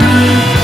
you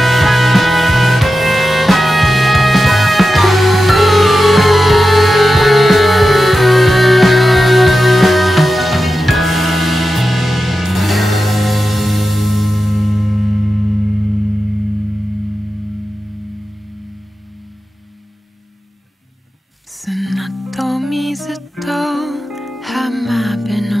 Listen, I don't miss it all. Have I been